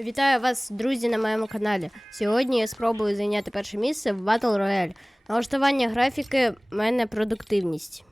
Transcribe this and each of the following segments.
Вітаю вас, друзі, на моєму каналі. Сьогодні я спробую зайняти перше місце в Battle Royale. Налаштування графіки в мене продуктивність.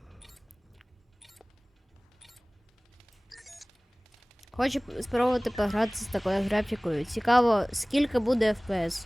Хочу спробувати погратися з такою графікою. Цікаво, скільки буде FPS.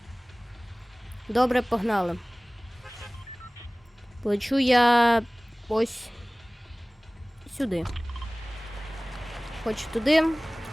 Добре, погнали. Плечу я ось сюди. Хочу туди.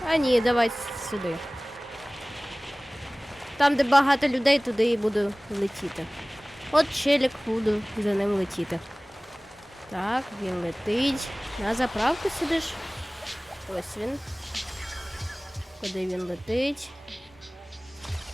А ні, давай сюди. Там, де багато людей, туди і буду летіти. От челік буду за ним летіти. Так, він летить. На заправку сидиш. Ось він. Куди він летить?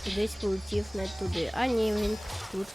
Кудись полетів не туди. А ні, він тут.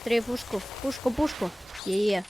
Стрій пушку. Пушку, пушку. Є-є.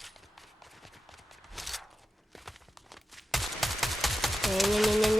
Ням-ням-ням-ням-ням-ням-ням-ням.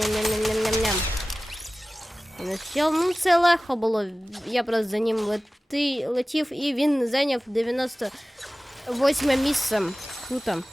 Все, ну це легко було. Я просто за ним лети, летів і він зайняв 98 місце. Круто.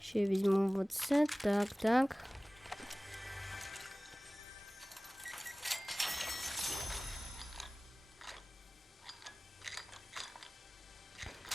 Ще візьму оце. Так, так.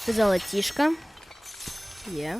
Золотішка. Є.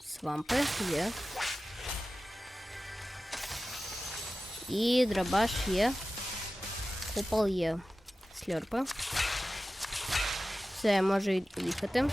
Свампи є. І дробаш є. Купол є. Сльорпи. Все, може їхати.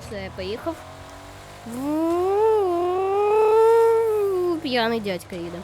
Все, я поїхав. Ву-у-у, П'яний дядька їде.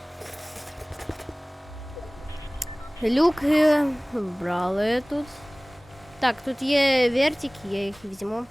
Люки вбрали тут. Так, тут є вертики, я їх візьму.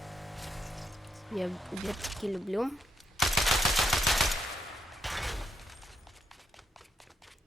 Я вертики люблю.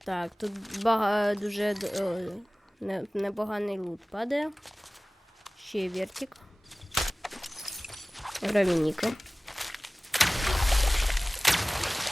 Так, тут бага, дуже о, не, непоганий лут падає. Ще вертик. Равініка.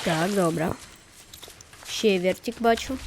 Так, добре. Ще вертик бачу.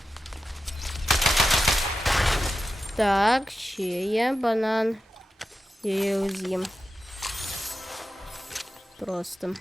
Так, ще є банан. Я його з'їм. Просто.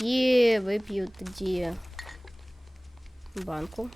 І вип'ю тоді банку.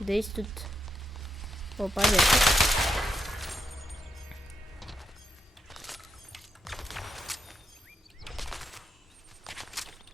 Десь тут попаде.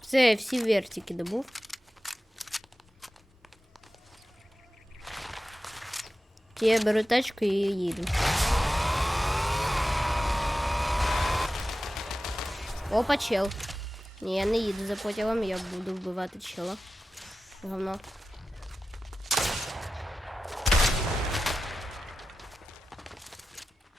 Все, я вертики добув. Я беру тачку і їду. Опа, чел. Ні, я не їду за потягом, я буду вбивати чела. Говно.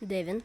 Де він?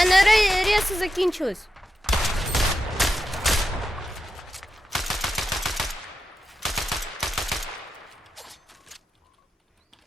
мене ре- реси закінчились.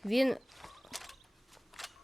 Він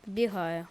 бігає.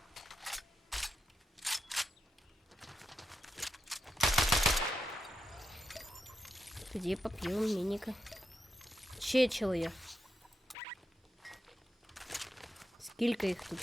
Тоді поп'ю мініка. Ще чого є. Скільки їх тут?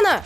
она?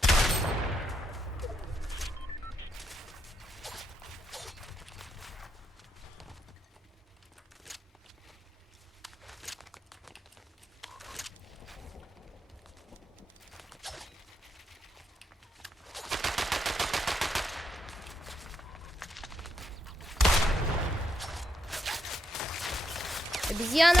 Обезьяна.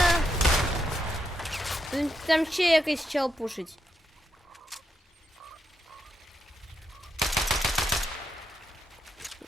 Там ще якийсь чел пушить.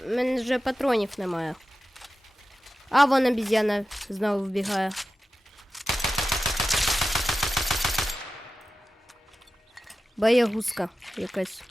У мене вже патронів немає. А вон обезьяна знову вбігає. Боягузка якась.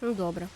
Ну, добре.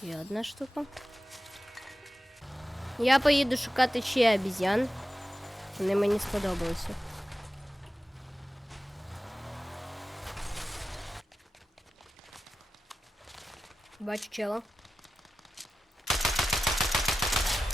Ще одна штука. Я поїду шукати ще обіз'ян. Вони мені сподобалися. Бачу чела.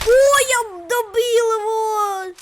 О, я добил его!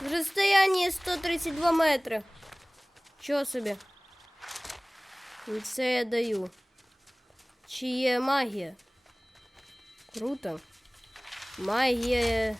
В розстоянні 132 метри. Чого собі? Це я даю. Чи є магія? Круто. Магія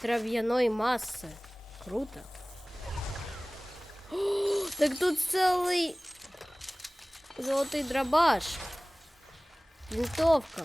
трав'яної маси. Круто. О, так тут цілий золотий дробаш. Винтовка.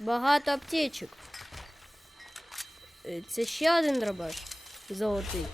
Багато аптечок. Е, Це ще один дробаш. Золотий.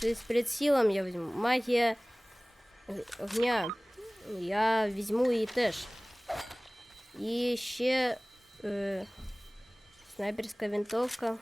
Це з прицілом я візьму. Магія огня. Я візьму її теж. І ще е, снайперська винтовка.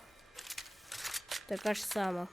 Така ж сама.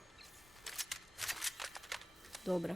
Добре.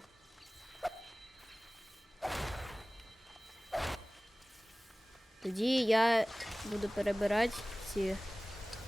Тоді я буду перебирати ці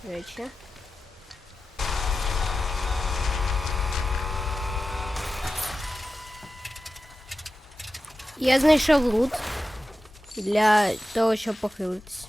речі. Я знайшов лут для того, щоб похилитись.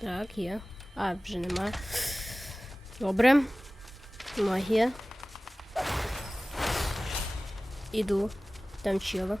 Так, є. А, вже нема. Добре. Магія. Іду. Там чило.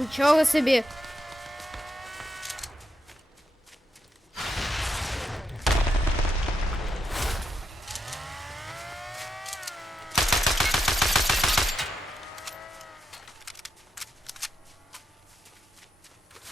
Нічого собі.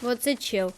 Оце чел.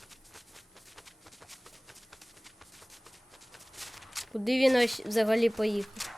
Куди він ось взагалі поїхав?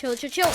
Чел, чел, чел.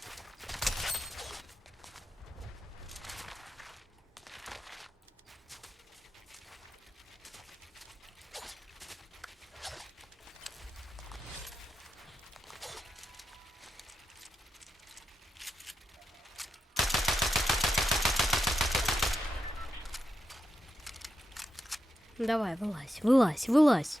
Давай, вылазь, вылазь, вылазь.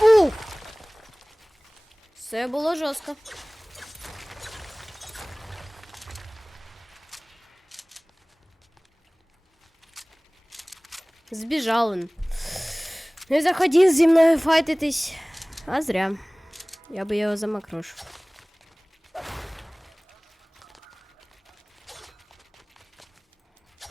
Ух! Все було жорстко. Збіжав він. Не захотів зі мною файтитись. А зря. Я би його замакрошив.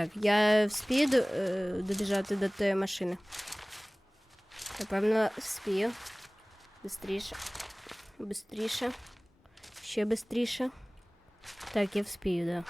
Так, я вспію до- е, добіжати до тієї машини. Напевно, вспію. Бистріше. Бистріше. Ще бистріше. Так, я вспію, да.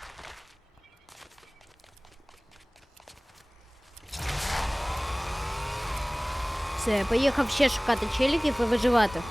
Все, поїхав ще шукати челіків і виживати.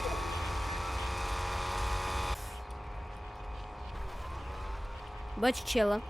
Бачу чела.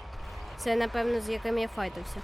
Це, напевно, з яким я файтився.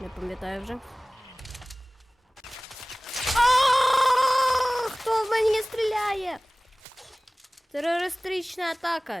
Не пам'ятаю вже. А, Хто в мене стріляє? Терористична атака.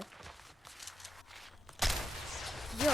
Йо.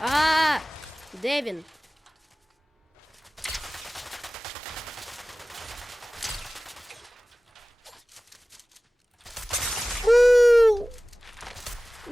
А, де він? У!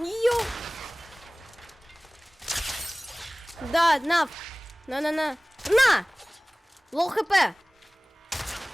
Йо! На! На, на! Лол хп!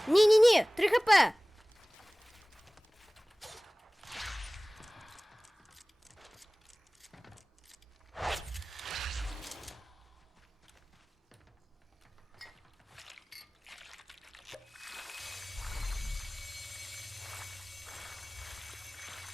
Ні-ні-ні! 3 хп!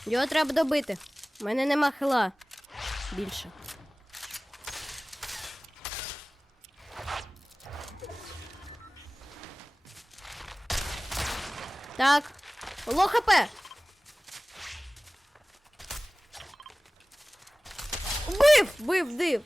Його треба добити. У мене нема хила більше. Так. Ло хп. Вбив! Вбив, вбив.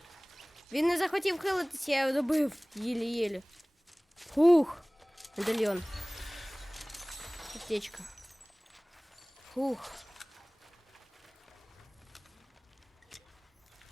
Він не захотів хилитися, я його добив. Єлі-єлі. Фух. Медальйон. Аптечка. Фух.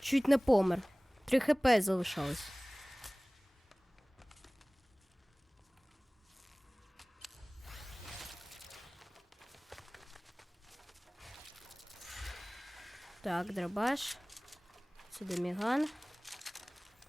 Чуть не помер. 3 хп залишалось. Так, дробаш. Сюди міган.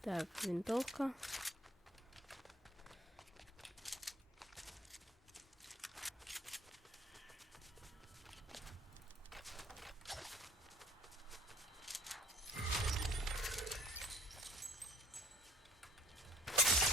Так, винтовка.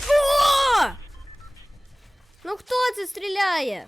О! Ну хто це стріляє?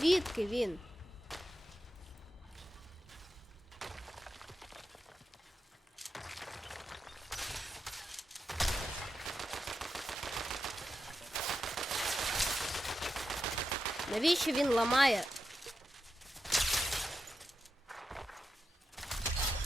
Звідки він? Навіщо він ламає?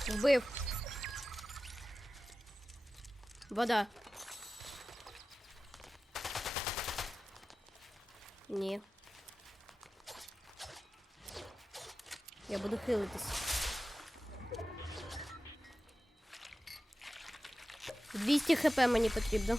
Вбив. Вода. Ні. Я буду хилитись. Двісті хп мені потрібно.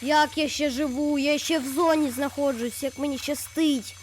Як я ще живу? Я ще в зоні знаходжусь, як мені щастить.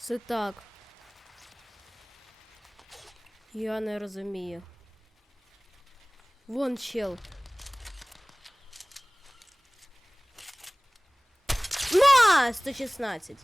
Це так. Я не розумію. Вон чел. На! 116.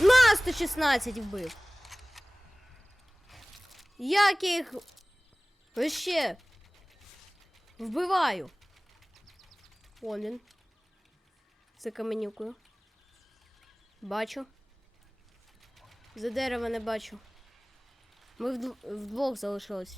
На 116 вбив. Як я їх ще вбиваю. Вон він. За каменюкою. Бачу. За дерево не бачу. Ми вдв- вдвох залишились.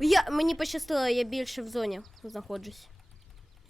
Я, мені пощастило, я більше в зоні знаходжусь.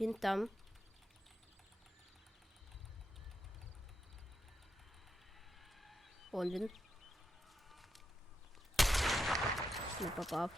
Він там. Он він. Не попав.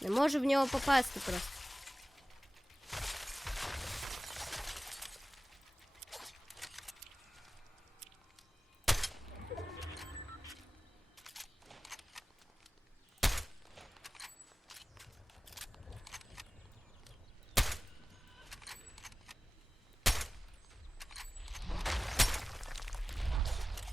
Не можу в нього попасти просто.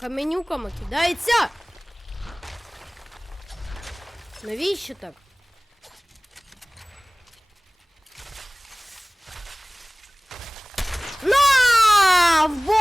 Каменюками кидається. Навіщо так?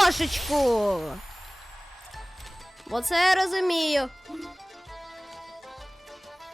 На! Бо це я розумію.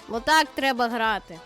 Отак треба грати.